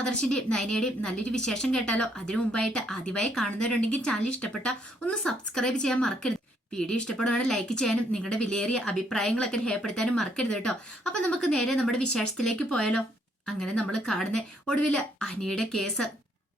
ആദർശിന്റെയും നയനയുടെയും നല്ലൊരു വിശേഷം കേട്ടാലോ? അതിനു മുമ്പായിട്ട് ആദ്യമായി കാണുന്നവരുണ്ടെങ്കിൽ ചാനൽ ഇഷ്ടപ്പെട്ട ഒന്ന് സബ്സ്ക്രൈബ് ചെയ്യാൻ മറക്കരുത്. വീഡിയോ ഇഷ്ടപ്പെടുവാണെങ്കിൽ ലൈക്ക് ചെയ്യാനും നിങ്ങളുടെ വിലയേറിയ അഭിപ്രായങ്ങളൊക്കെ രേഖപ്പെടുത്താനും മറക്കരുത് കേട്ടോ. അപ്പൊ നമുക്ക് നേരെ നമ്മുടെ വിശേഷത്തിലേക്ക് പോയാലോ? അങ്ങനെ നമ്മൾ കാണുന്ന ഒടുവിൽ അനിയുടെ കേസ്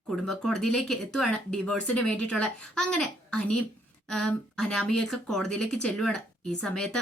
കുടുംബ കോടതിയിലേക്ക് എത്തുവാണ്. ഡിവോഴ്സിന് വേണ്ടിയിട്ടുള്ള അങ്ങനെ അനിയും അനാമികയൊക്കെ കോടതിയിലേക്ക് ചെല്ലുവാണ്. ഈ സമയത്ത്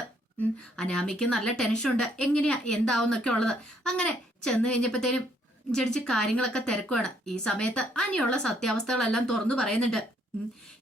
അനാമിക്ക് നല്ല ടെൻഷനുണ്ട് എങ്ങനെയാ? എന്താവുന്നൊക്കെ ഉള്ളത്. അങ്ങനെ ചെന്ന് കഴിഞ്ഞപ്പോഴത്തേനും ജഡ്ജി കാര്യങ്ങളൊക്കെ തിരക്കുവാണ്. ഈ സമയത്ത് അനിയുള്ള സത്യാവസ്ഥകളെല്ലാം തുറന്നു പറയുന്നുണ്ട്.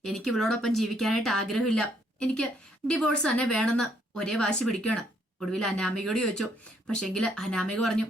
എനിക്ക് ഇവളോടൊപ്പം ജീവിക്കാനായിട്ട് ആഗ്രഹമില്ല. എനിക്ക് ഡിവോഴ്സ് തന്നെ വേണമെന്ന് ഒരേ വാശി പിടിക്കുകയാണ് ഒടുവിൽ അനാമികയോട് ചോദിച്ചു. പക്ഷെങ്കിൽ അനാമിക പറഞ്ഞു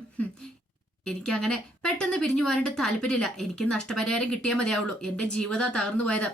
എനിക്ക് അങ്ങനെ പെട്ടെന്ന് പിരിഞ്ഞു പോകാനായിട്ട് താല്പര്യമില്ല. എനിക്ക് നഷ്ടപരിഹാരം കിട്ടിയാൽ മതിയാവുള്ളൂ. എന്റെ ജീവിതം തകർന്നു പോയത്.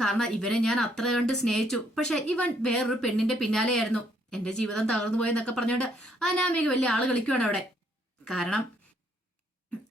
കാരണം ഇവനെ ഞാൻ അത്ര കണ്ട് സ്നേഹിച്ചു. പക്ഷെ ഇവൻ വേറൊരു പെണ്ണിന്റെ പിന്നാലെയായിരുന്നു. എന്റെ ജീവിതം തകർന്നു പോയെന്നൊക്കെ പറഞ്ഞുകൊണ്ട് അനാമിക വലിയ ആൾ കളിക്കുവാണ് അവിടെ. കാരണം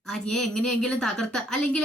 അനിയെ എങ്ങനെയെങ്കിലും തകർത്ത് അല്ലെങ്കിൽ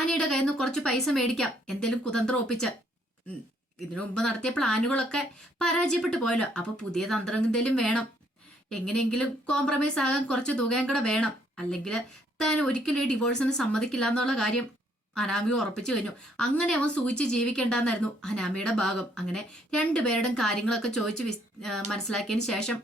അനിയുടെ കയ്യിൽ നിന്ന് കുറച്ച് പൈസ മേടിക്കാം. എന്തെങ്കിലും കുതന്ത്രം ഒപ്പിച്ച്. ഇതിനു മുമ്പ് നടത്തിയ പ്ലാനുകളൊക്കെ പരാജയപ്പെട്ടു പോയല്ലോ. അപ്പൊ പുതിയ തന്ത്രം എന്തെങ്കിലും വേണം. എങ്ങനെയെങ്കിലും കോംപ്രമൈസ് ആകാൻ കുറച്ച് തുകയും കൂടെ വേണം. അല്ലെങ്കിൽ താൻ ഒരിക്കലും ഈ ഡിവോഴ്സിന് സമ്മതിക്കില്ല എന്നുള്ള കാര്യം അനാമി ഉറപ്പിച്ചു കഴിഞ്ഞു. അങ്ങനെ അവൻ സൂചിച്ച് ജീവിക്കേണ്ടെന്നായിരുന്നു അനാമിയുടെ ഭാഗം. അങ്ങനെ രണ്ടുപേരുടെയും കാര്യങ്ങളൊക്കെ ചോദിച്ച് മനസ്സിലാക്കിയതിന് ശേഷം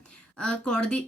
കോടതി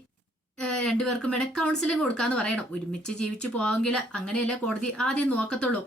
രണ്ടുപേർക്കും വേണേൽ കൗൺസിലിംഗ് കൊടുക്കാന്ന് പറയണം. ഒരുമിച്ച് ജീവിച്ചു പോകാമെങ്കിൽ അങ്ങനെയല്ല കോടതി ആദ്യം നോക്കത്തുള്ളൂ.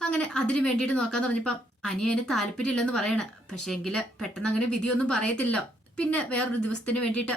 അങ്ങനെ അതിന് വേണ്ടിയിട്ട് നോക്കാന്ന് പറഞ്ഞപ്പം അനിയന് താല്പര്യമില്ലെന്ന് പറയണ. പക്ഷേ എങ്കിൽ പെട്ടെന്ന് അങ്ങനെ വിധിയൊന്നും പറയത്തില്ല. പിന്നെ വേറൊരു ദിവസത്തിന് വേണ്ടിയിട്ട്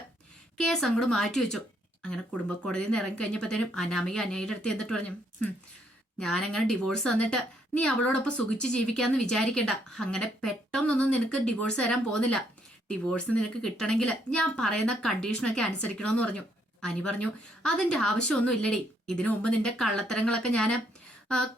കേസ് അങ്ങോട്ട് മാറ്റി വെച്ചു. അങ്ങനെ കുടുംബ കോടതിയിൽ നിന്ന് ഇറങ്ങി കഴിഞ്ഞപ്പോഴത്തേനും അനാമിക അനിയയുടെ അടുത്ത് എന്നിട്ട് പറഞ്ഞു "ഹും, ഞാനങ്ങനെ ഡിവോഴ്സ് തന്നിട്ട് നീ അവളോടൊപ്പം സുഖിച്ച് ജീവിക്കാന്ന് വിചാരിക്കണ്ട. അങ്ങനെ പെട്ടെന്നൊന്നും നിനക്ക് ഡിവോഴ്സ് തരാൻ പോകുന്നില്ല. ഡിവോഴ്സ് നിനക്ക് കിട്ടണമെങ്കിൽ ഞാൻ പറയുന്ന കണ്ടീഷനൊക്കെ അനുസരിക്കണമെന്ന് പറഞ്ഞു. അനി പറഞ്ഞു അതിന്റെ ആവശ്യമൊന്നും ഇല്ലടി ഇതിനു മുമ്പ് നിന്റെ കള്ളത്തരങ്ങളൊക്കെ ഞാൻ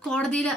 കോടതിയിൽ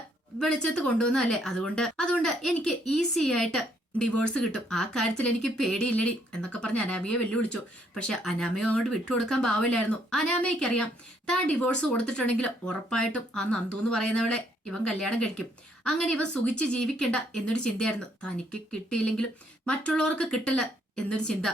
വെളിച്ചത്ത് കൊണ്ടുവന്നതല്ലേ? അതുകൊണ്ട് അതുകൊണ്ട് എനിക്ക് ഈസി ആയിട്ട് ഡിവോഴ്സ് കിട്ടും. ആ കാര്യത്തിൽ എനിക്ക് പേടിയില്ലടി എന്നൊക്കെ പറഞ്ഞ് അനാമിയെ വെല്ലുവിളിച്ചു. പക്ഷെ അനാമയെ അങ്ങോട്ട് വിട്ടുകൊടുക്കാൻ പാവില്ലായിരുന്നു. അനാമയ്ക്ക് അറിയാം താൻ ഡിവോഴ്സ് കൊടുത്തിട്ടുണ്ടെങ്കിൽ ഉറപ്പായിട്ടും ആ നന്ദു എന്ന് പറയുന്നവളെ ഇവൻ കല്യാണം കഴിക്കും. അങ്ങനെ ഇവൻ സുഖിച്ച് ജീവിക്കണ്ട എന്നൊരു ചിന്തയായിരുന്നു. തനിക്ക് കിട്ടിയില്ലെങ്കിലും മറ്റുള്ളവർക്ക് കിട്ടില്ല എന്നൊരു ചിന്ത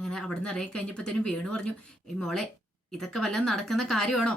അങ്ങനെ അവിടെ നിന്ന് ഇറങ്ങി കഴിഞ്ഞപ്പോഴത്തേനും വേണു പറഞ്ഞു "ഈ മോളെ ഇതൊക്കെ വല്ലതും നടക്കുന്ന കാര്യമാണോ?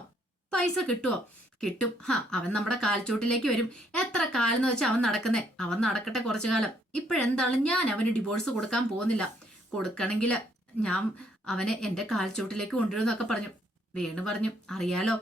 പൈസ കിട്ടുമോ കിട്ടും. ഹാ അവൻ നമ്മുടെ കാൽച്ചോട്ടിലേക്ക് വരും. എത്ര കാലം എന്ന് വെച്ചാൽ അവൻ നടക്കുന്നേ? അവൻ നടക്കട്ടെ കുറച്ചു കാലം. ഇപ്പോഴെന്താണ് ഞാൻ അവന് ഡിവോഴ്സ് കൊടുക്കാൻ പോകുന്നില്ല. കൊടുക്കണമെങ്കിൽ ഞാൻ അവനെ എന്റെ കാൽച്ചോട്ടിലേക്ക് കൊണ്ടുവരുമെന്നൊക്കെ പറഞ്ഞു. വേണു പറഞ്ഞു അറിയാലോ.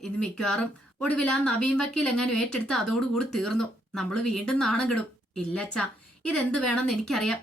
ഇത് മിക്കവാറും ഒടുവിൽ ആ നവീൻ വക്കീൽ എങ്ങാനും ഏറ്റെടുത്ത് അതോടുകൂടി തീർന്നു. നമ്മൾ വീണ്ടും നാണം കിടും. ഇല്ലച്ചാ ഇതെന്ത് വേണമെന്ന് എനിക്കറിയാം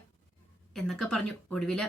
എന്നൊക്കെ പറഞ്ഞു. ഒടുവിൽ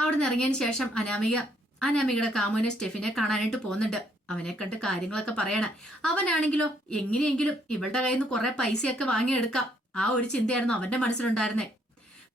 അവിടെ നിന്ന് ഇറങ്ങിയതിന് ശേഷം അനാമിക അനാമികയുടെ കാമുവിനെ സ്റ്റെഫിനെ കാണാനായിട്ട് പോകുന്നുണ്ട്. അവനെ കണ്ട് കാര്യങ്ങളൊക്കെ പറയണ. അവനാണെങ്കിലോ എങ്ങനെയെങ്കിലും ഇവളുടെ കയ്യിൽ നിന്ന് കുറെ പൈസയൊക്കെ വാങ്ങിയെടുക്കാം. ആ ഒരു ചിന്തയായിരുന്നു അവന്റെ മനസ്സിലുണ്ടായിരുന്നേ.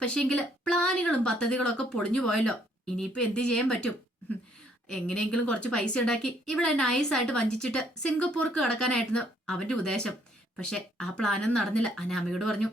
പക്ഷേങ്കിൽ പ്ലാനുകളും പദ്ധതികളും ഒക്കെ പൊളിഞ്ഞു പോയല്ലോ. ഇനിയിപ്പോ എന്ത് ചെയ്യാൻ പറ്റും? എങ്ങനെയെങ്കിലും കുറച്ച് പൈസ ഉണ്ടാക്കി ഇവളെ നൈസായിട്ട് വഞ്ചിച്ചിട്ട് സിംഗപ്പൂർക്ക് കടക്കാനായിരുന്നു അവന്റെ ഉദ്ദേശം. പക്ഷെ ആ പ്ലാനൊന്നും നടന്നില്ല. അനാമിയോട് പറഞ്ഞു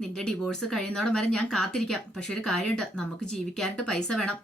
നിന്റെ ഡിവോഴ്സ് കഴിയുന്നോടം വരെ ഞാൻ കാത്തിരിക്കാം. പക്ഷെ ഒരു കാര്യമുണ്ട്. നമുക്ക് ജീവിക്കാനായിട്ട് പൈസ വേണം.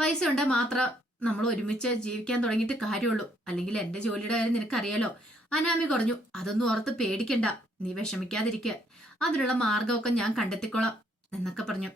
പൈസ ഉണ്ടെങ്കിൽ മാത്രം നമ്മൾ ഒരുമിച്ച് ജീവിക്കാൻ തുടങ്ങിയിട്ട് കാര്യമുള്ളൂ. അല്ലെങ്കിൽ എന്റെ ജോലിയുടെ കാര്യം നിനക്കറിയാലോ. അനാമി കുറഞ്ഞു. അതൊന്നും ഓർത്ത് പേടിക്കണ്ട. നീ വിഷമിക്കാതിരിക്ക. അതിനുള്ള മാർഗമൊക്കെ ഞാൻ കണ്ടെത്തിക്കോളാം എന്നൊക്കെ പറഞ്ഞു.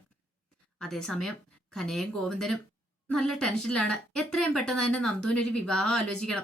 അതേസമയം ഖനയും ഗോവിന്ദനും നല്ല ടെൻഷനിലാണ്. എത്രയും പെട്ടെന്ന് തന്നെ നന്ദുവിനൊരു വിവാഹം ആലോചിക്കണം.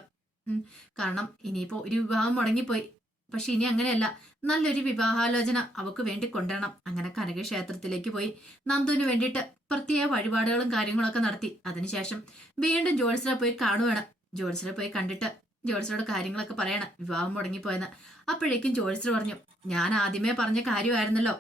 കാരണം ഇനിയിപ്പോ ഒരു വിവാഹം മുടങ്ങിപ്പോയി. പക്ഷെ ഇനി അങ്ങനെയല്ല. നല്ലൊരു വിവാഹാലോചന അവക്ക് വേണ്ടി കൊണ്ടുവരണം അങ്ങനെ കനക ക്ഷേത്രത്തിലേക്ക് പോയി നന്ദുവിന് വേണ്ടിയിട്ട് പ്രത്യേക വഴിപാടുകളും കാര്യങ്ങളൊക്കെ നടത്തി. അതിനുശേഷം വീണ്ടും ജോത്സരെ പോയി കാണുവാണ്. ജോത്സരെ പോയി കണ്ടിട്ട് ജോത്സരോട് കാര്യങ്ങളൊക്കെ പറയണം. വിവാഹം മുടങ്ങിപ്പോയെന്ന്. അപ്പോഴേക്കും ജോത്സർ പറഞ്ഞു ഞാൻ ആദ്യമേ പറഞ്ഞ കാര്യമായിരുന്നല്ലോ.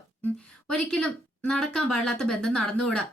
ഒരിക്കലും നടക്കാൻ പാടില്ലാത്ത ബന്ധം നടന്നുകൂടാ?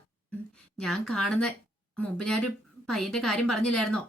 ഞാൻ കാണുന്ന മുമ്പ് ഞാനൊരു പയ്യന്റെ കാര്യം പറഞ്ഞില്ലായിരുന്നോ?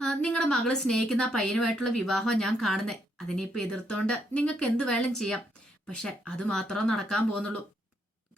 നിങ്ങളുടെ മകൾ സ്നേഹിക്കുന്ന പയ്യനുമായിട്ടുള്ള വിവാഹം ഞാൻ കാണുന്നത് അതിനിപ്പോ എതിർത്തോണ്ട് നിങ്ങൾക്ക് എന്ത് വേണം ചെയ്യാം. പക്ഷെ അത് മാത്രമേ നടക്കാൻ പോകുന്നുള്ളൂ.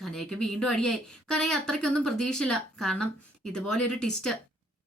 കനയ്ക്ക് വീണ്ടും അടിയായി. കനയ്ക്ക് അത്രയ്ക്കൊന്നും പ്രതീക്ഷയില്ല. കാരണം ഇതുപോലെ ഒരു ടിസ്റ്റ്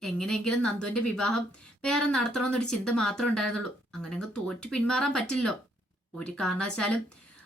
എങ്ങനെയെങ്കിലും നന്ദുവിന്റെ വിവാഹം വേറെ നടത്തണമെന്നൊരു ചിന്ത മാത്രമേ ഉണ്ടായിരുന്നുള്ളൂ. അങ്ങനെ അങ്ങ് തോറ്റു പിന്മാറാൻ പറ്റില്ലല്ലോ. ഒരു കാരണവശാലും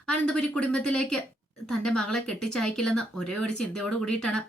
അനന്തപുരി കുടുംബത്തിലേക്ക് തന്റെ മകളെ കെട്ടിച്ചയക്കില്ലെന്ന് ഒരേ ഒരു ചിന്തയോട് കൂടിയിട്ടാണ്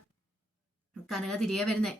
കനക തിരികെ വരുന്നേ.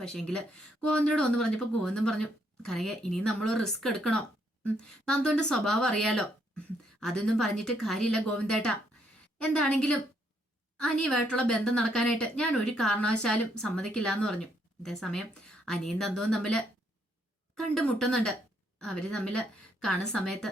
പക്ഷേങ്കിൽ ഗോവിന്ദനോട് ഒന്ന് പറഞ്ഞപ്പോൾ ഗോവിന്ദൻ പറഞ്ഞു കനക ഇനി നമ്മൾ റിസ്ക് എടുക്കണോ. നന്ദുവിന്റെ സ്വഭാവം അറിയാലോ. അതൊന്നും പറഞ്ഞിട്ട് കാര്യമില്ല ഗോവിന്ദേട്ട. എന്താണെങ്കിലും അനിയുമായിട്ടുള്ള ബന്ധം നടക്കാനായിട്ട് ഞാൻ ഒരു കാരണവശാലും സമ്മതിക്കില്ല എന്ന് പറഞ്ഞു അതേസമയം അനിയും നന്ദുവും തമ്മിൽ കണ്ടുമുട്ടുന്നുണ്ട്. അവർ തമ്മിൽ കാണുന്ന സമയത്ത്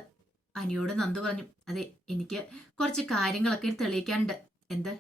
അനിയോട് നന്ദു പറഞ്ഞു അതെ എനിക്ക് കുറച്ച് കാര്യങ്ങളൊക്കെ തെളിയിക്കാനുണ്ട്. എന്ത്?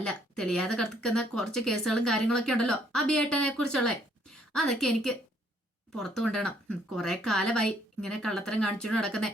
അല്ല തെളിയാതെ കിടക്കുന്ന കുറച്ച് കേസുകളും കാര്യങ്ങളൊക്കെ ഉണ്ടല്ലോ. അഭിയേട്ടനെ കുറിച്ചുള്ള അതൊക്കെ എനിക്ക് പുറത്തു കൊണ്ടുവരണം. കുറെ കാലമായി ഇങ്ങനെ കള്ളത്തരം കാണിച്ചുകൊണ്ട് നടക്കുന്നേ.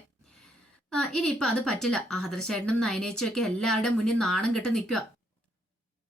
ആ ഇനിയിപ്പൊ അത് പറ്റില്ല. ആദർശേട്ടനും നയനേച്ചും ഒക്കെ എല്ലാവരുടെ മുന്നിൽ നാണം കെട്ട് നിൽക്കുക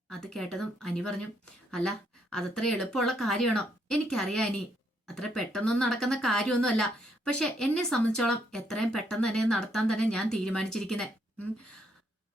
അത് കേട്ടതും അനി പറഞ്ഞു അല്ല അതത്ര എളുപ്പമുള്ള കാര്യമാണോ? എനിക്കറിയാം അനി. അത്ര പെട്ടെന്നൊന്നും നടക്കുന്ന കാര്യമൊന്നുമല്ല. പക്ഷെ എന്നെ സംബന്ധിച്ചോളം എത്രയും പെട്ടെന്ന് തന്നെ നടത്താൻ തന്നെ ഞാൻ തീരുമാനിച്ചിരിക്കുന്നത്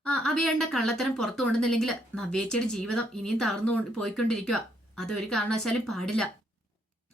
ആ അഭിയന്റെ കള്ളത്തരം പുറത്തു കൊണ്ടുവന്നില്ലെങ്കിൽ നവ്യേച്ചയുടെ ജീവിതം ഇനിയും തകർന്നു പോയിക്കൊണ്ടിരിക്കുക. അതൊരു കാരണവശാലും പാടില്ല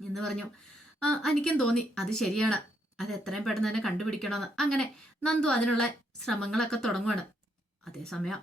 എന്ന് പറഞ്ഞു. എനിക്കും തോന്നി അത് ശരിയാണ്. അത് എത്രയും പെട്ടെന്ന് തന്നെ കണ്ടുപിടിക്കണമെന്ന്. അങ്ങനെ നന്ദു അതിനുള്ള ശ്രമങ്ങളൊക്കെ തുടങ്ങുവാണ്. അതേസമയം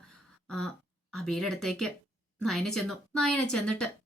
അബിയുടെ അടുത്തേക്ക് നയന ചെന്നു. നയന ചെന്നിട്ട്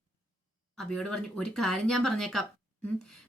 അബിയോട് പറഞ്ഞു ഒരു കാര്യം ഞാൻ പറഞ്ഞേക്കാം.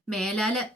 മേലാൽ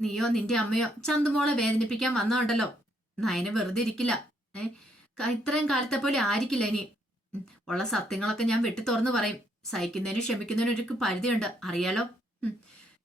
നീയോ നിന്റെ അമ്മയോ ചന്തുമോളെ വേദനിപ്പിക്കാൻ വന്നോണ്ടല്ലോ. നയന വെറുതെ ഇരിക്കില്ല. ഏ ക- ഇത്രയും കാലത്തെ പോലെ ആയിരിക്കില്ല ഇനി. ഉള്ള സത്യങ്ങളൊക്കെ ഞാൻ വെട്ടി തുറന്നു പറയും. സഹിക്കുന്നതിനും ക്ഷമിക്കുന്നതിനും ഒരു പരിധിയുണ്ട്. അറിയാലോ?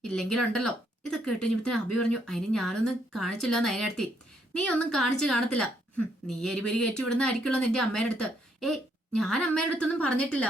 ഇല്ലെങ്കിലുണ്ടല്ലോ. ഇതൊക്കെ കേട്ട് കഴിഞ്ഞപ്പത്തിന് അബി പറഞ്ഞു അതിന് ഞാനൊന്നും കാണിച്ചില്ല എന്ന് അതിനടുത്തി. നീ ഒന്നും കാണിച്ചു കാണത്തില്ല. നീ എരിപരി കയറ്റി വിടുന്നതായിരിക്കുമല്ലോ നിന്റെ അമ്മയുടെ അടുത്ത്. ഏയ് ഞാൻ അമ്മയുടെ അടുത്തൊന്നും പറഞ്ഞിട്ടില്ല.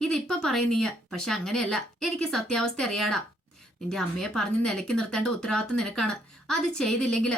ഇതിപ്പൊ പറയും നീ പക്ഷെ അങ്ങനെയല്ല. എനിക്ക് സത്യാവസ്ഥ അറിയാടാ. നിന്റെ അമ്മയെ പറഞ്ഞ് നിലയ്ക്ക് നിർത്തേണ്ട ഉത്തരവാദിത്തം നിനക്കാണ്. അത് ചെയ്തില്ലെങ്കിൽ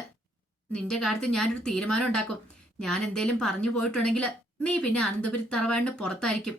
നിന്റെ കാര്യത്തിൽ ഞാനൊരു തീരുമാനം ഉണ്ടാക്കും. ഞാൻ എന്തേലും പറഞ്ഞു പോയിട്ടുണ്ടെങ്കിൽ നീ പിന്നെ അനന്തപുരി തറവാടിന് പുറത്തായിരിക്കും.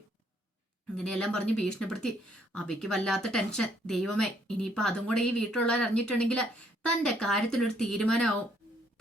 ഇങ്ങനെയെല്ലാം പറഞ്ഞ് ഭീഷണിപ്പെടുത്തി അവയ്ക്ക് വല്ലാത്ത ടെൻഷൻ. ദൈവമേ ഇനിയിപ്പൊ അതും കൂടെ ഈ വീട്ടിലുള്ളവർ അറിഞ്ഞിട്ടുണ്ടെങ്കിൽ തന്റെ കാര്യത്തിലൊരു തീരുമാനമാവും.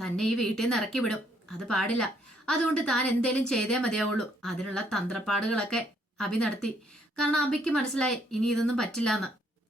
തന്നെ ഈ വീട്ടിൽ നിന്ന് ഇറക്കി വിടും. അത് പാടില്ല. അതുകൊണ്ട് താൻ എന്തേലും ചെയ്തേ മതിയാവുള്ളൂ. അതിനുള്ള തന്ത്രപ്പാടുകളൊക്കെ അബി നടത്തി. കാരണം അബിക്ക് മനസ്സിലായി ഇനി ഇതൊന്നും പറ്റില്ല എന്ന്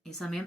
ഈ സമയം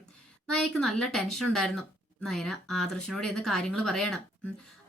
നയക്ക് നല്ല ടെൻഷൻ ഉണ്ടായിരുന്നു. നയന ആദർശനോട് എന്ന് കാര്യങ്ങൾ പറയണം.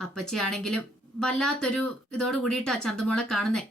അപ്പച്ചിയാണെങ്കിലും വല്ലാത്തൊരു ഇതോട് കൂടിയിട്ടാ ചന്തമോളെ കാണുന്നേ.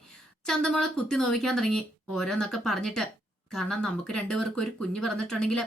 ചന്തമോളെ കുത്തി നോവിക്കാൻ തുടങ്ങി. ഓരോന്നൊക്കെ പറഞ്ഞിട്ട്. കാരണം നമുക്ക് രണ്ടുപേർക്കും ഒരു കുഞ്ഞ് പറഞ്ഞിട്ടുണ്ടെങ്കിൽ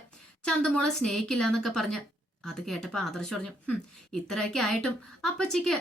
ചന്തമോളെ സ്നേഹിക്കില്ല എന്നൊക്കെ പറഞ്ഞ് അത് കേട്ടപ്പോൾ ആദർശ് പറഞ്ഞു "ഹും, ഇത്രയൊക്കെ ആയിട്ടും അപ്പച്ചിക്ക്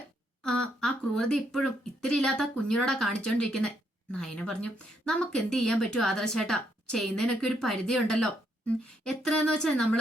ആ ക്രൂരത ഇപ്പോഴും ഇത്തിരി ഇല്ലാത്ത കുഞ്ഞിനോടാ കാണിച്ചുകൊണ്ടിരിക്കുന്നത് നയന പറഞ്ഞു നമുക്ക് എന്ത് ചെയ്യാൻ പറ്റും ആദർശേട്ടാ ചെയ്യുന്നതിനൊക്കെ ഒരു പരിധി ഉണ്ടല്ലോ ഉം, എത്രയെന്ന് വെച്ചാൽ നമ്മൾ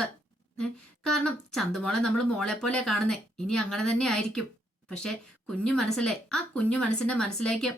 കാരണം ചന്തുമോളെ നമ്മൾ മോളെ പോലെ കാണുന്നേ. ഇനി അങ്ങനെ തന്നെ ആയിരിക്കും. പക്ഷെ കുഞ്ഞു മനസ്സിലെ ആ കുഞ്ഞു മനസ്സിന്റെ മനസ്സിലേക്ക്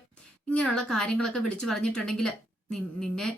ഇങ്ങനെയുള്ള കാര്യങ്ങളൊക്കെ വിളിച്ചു പറഞ്ഞിട്ടുണ്ടെങ്കിൽ നിന്നെ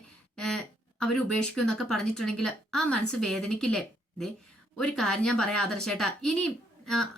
അവർ ഉപേക്ഷിക്കും എന്നൊക്കെ പറഞ്ഞിട്ടുണ്ടെങ്കിൽ ആ മനസ്സ് വേദനിക്കില്ലേ? ദേ ഒരു കാര്യം ഞാൻ പറയാം ആദർശേട്ടാ. ഇനി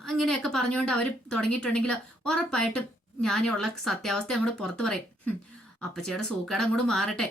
അങ്ങനെയൊക്കെ പറഞ്ഞുകൊണ്ട് അവർ തുടങ്ങിയിട്ടുണ്ടെങ്കിൽ ഉറപ്പായിട്ടും ഞാനുള്ള സത്യാവസ്ഥ അങ്ങോട്ട് പുറത്ത് പറയും. അപ്പച്ചയുടെ സൂക്കേട് അങ്ങോട്ട് മാറട്ടെ.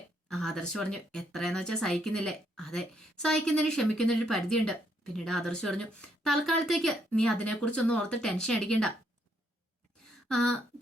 ആദർശ് പറഞ്ഞു എത്രയെന്ന് വെച്ചാൽ സഹിക്കുന്നില്ലേ? അതെ സഹിക്കുന്നതിന് ക്ഷമിക്കുന്നതിന് പരിധിയുണ്ട്. പിന്നീട് ആദർശ് പറഞ്ഞു തൽക്കാലത്തേക്ക് നീ അതിനെക്കുറിച്ചൊന്നും ഓർത്ത് ടെൻഷൻ അടിക്കണ്ട.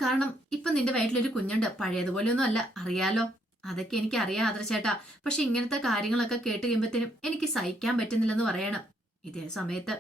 കാരണം ഇപ്പൊ നിന്റെ വയറ്റിലൊരു കുഞ്ഞുണ്ട്. പഴയതുപോലെ ഒന്നും അല്ല അറിയാലോ. അതൊക്കെ എനിക്ക് അറിയാം ആദർശേട്ടാ പക്ഷെ ഇങ്ങനത്തെ കാര്യങ്ങളൊക്കെ കേട്ട് കഴിയുമ്പോഴത്തേനും എനിക്ക് സഹിക്കാൻ പറ്റുന്നില്ലെന്ന് പറയണം. ഇതേ സമയത്ത്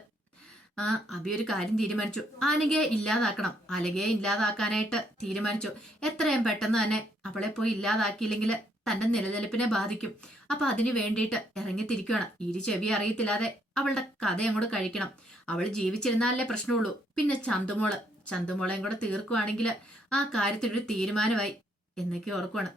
ആ അബി ഒരു കാര്യം തീരുമാനിച്ചു. ആനകയെ ഇല്ലാതാക്കണം. അലകയെ ഇല്ലാതാക്കാനായിട്ട് തീരുമാനിച്ചു. എത്രയും പെട്ടെന്ന് തന്നെ അവളെ പോയി ഇല്ലാതാക്കിയില്ലെങ്കിൽ തന്റെ നിലനിൽപ്പിനെ ബാധിക്കും. അപ്പൊ അതിനു വേണ്ടിയിട്ട് ഇറങ്ങിത്തിരിക്കുകയാണ് ഇരു ചെവി അറിയത്തില്ലാതെ അവളുടെ കഥ അങ്ങോട്ട് കഴിക്കണം. അവൾ ജീവിച്ചിരുന്നാലേ പ്രശ്നമുള്ളൂ. പിന്നെ ചന്തുമോൾ ചന്തുമോളെയും കൂടെ തീർക്കുവാണെങ്കിൽ ആ കാര്യത്തിൽ ഒരു തീരുമാനമായി. എന്നൊക്കെ ഓർക്കുവാണ്.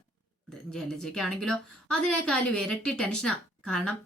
ജലജയ്ക്കാണെങ്കിലോ അതിനേക്കാളും ഇരട്ടി ടെൻഷനാ. കാരണം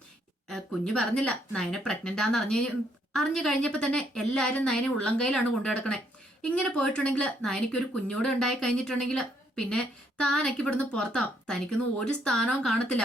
കുഞ്ഞു പറഞ്ഞില്ല നയനെ പ്രഗ്നന്റ് അറിഞ്ഞ അറിഞ്ഞ് കഴിഞ്ഞപ്പോൾ തന്നെ എല്ലാരും നയനെ ഉള്ളം കയ്യിലാണ് കൊണ്ടു ഇങ്ങനെ പോയിട്ടുണ്ടെങ്കിൽ നയനയ്ക്ക് ഒരു കുഞ്ഞോട് ഉണ്ടായി കഴിഞ്ഞിട്ടുണ്ടെങ്കിൽ പിന്നെ താനൊക്കെ ഇവിടുന്ന് പുറത്താവും തനിക്കൊന്നും ഒരു സ്ഥാനവും കാണത്തില്ല.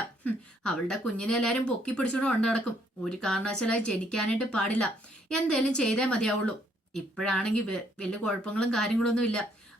അവളുടെ കുഞ്ഞിനെ എല്ലാരും പൊക്കി പിടിച്ചുകൊണ്ട് കൊണ്ടു ഒരു കാരണവശാലും ജനിക്കാനായിട്ട് പാടില്ല. എന്തേലും ചെയ്തേ മതിയാവുള്ളൂ. ഇപ്പോഴാണെങ്കിൽ വലിയ കുഴപ്പങ്ങളും കാര്യങ്ങളൊന്നും ഇല്ല.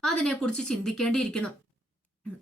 അതിനെക്കുറിച്ച് ചിന്തിക്കേണ്ടിയിരിക്കുന്നു.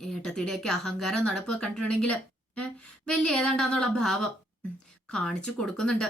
ഏട്ടത്തിയുടെയൊക്കെ അഹങ്കാരം നടപ്പ് കണ്ടിട്ടുണ്ടെങ്കിൽ വലിയ ഏതാണ്ടാന്നുള്ള ഭാവം കാണിച്ചു കൊടുക്കുന്നുണ്ട്.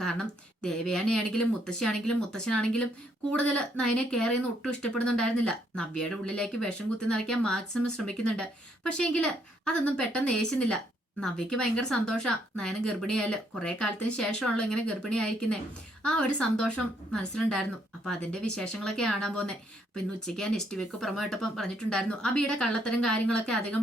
കാരണം ദേവയാനിയാണെങ്കിലും മുത്തശ്ശിയാണെങ്കിലും മുത്തശ്ശനാണെങ്കിലും കൂടുതൽ നയനെ കെയർ ചെയ്യുന്ന ഒട്ടും ഇഷ്ടപ്പെടുന്നുണ്ടായിരുന്നില്ല. നവ്യയുടെ ഉള്ളിലേക്ക് വിഷം കുത്തി നിറയ്ക്കാൻ മാക്സിമം ശ്രമിക്കുന്നുണ്ട്. പക്ഷേ എങ്കിൽ അതൊന്നും പെട്ടെന്ന് ഏശുന്നില്ല. നവ്യക്ക് ഭയങ്കര സന്തോഷം. നയന ഗർഭിണിയായാലും കുറെ കാലത്തിന് ശേഷമാണല്ലോ ഇങ്ങനെ ഗർഭിണിയായിരിക്കുന്നേ. ആ ഒരു സന്തോഷം മനസ്സിലുണ്ടായിരുന്നു. അപ്പൊ അതിന്റെ വിശേഷങ്ങളൊക്കെ കാണാൻ പോകുന്നത് അപ്പൊ ഇന്ന് ഉച്ചയ്ക്ക് ഞാൻ നെക്സ്റ്റ് വീക്ക് പ്രമോ പറഞ്ഞിട്ടുണ്ടായിരുന്നു അബിയുടെ കള്ളത്തരം കാര്യങ്ങളൊക്കെ അധികം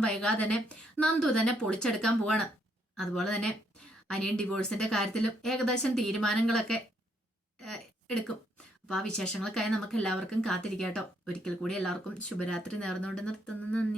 വൈകാതെ തന്നെ നന്ദു തന്നെ പൊളിച്ചെടുക്കാൻ പോവാണ്. അതുപോലെ തന്നെ അനിയൻ ഡിവോഴ്സിന്റെ കാര്യത്തിലും ഏകദേശം തീരുമാനങ്ങളൊക്കെ എടുക്കും. അപ്പൊ ആ വിശേഷങ്ങൾക്കായി നമുക്ക് എല്ലാവർക്കും കാത്തിരിക്കാം കേട്ടോ. ഒരിക്കൽ കൂടി എല്ലാവർക്കും ശുഭരാത്രി നേർന്നുകൊണ്ട് നിർത്തുന്നു. നന്ദി.